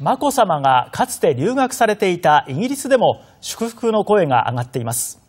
眞子さまがかつて留学されていたイギリスでも祝福の声が上がっています。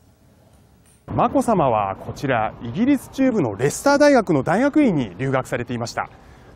眞子さまはこちらイギリス中部のレスター大学の大学院に留学されていました。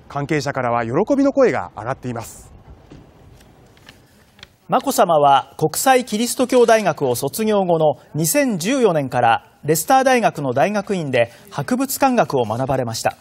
関係者からは喜びの声が上がっています。眞子さまは国際キリスト教大学を卒業後の2014年からレスター大学の大学院で博物館学を学ばれました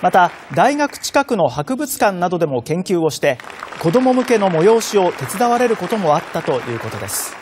また大学近くの博物館などでも研究をして子ども向けの催しを手伝われることもあったということです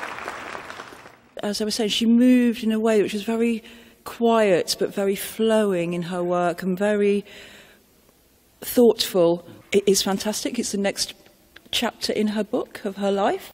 As I was saying, she moved in a way which was very quiet but very flowing in her work and very thoughtful. It is fantastic. It's the next chapter in her book of her life.